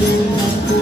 Senhor.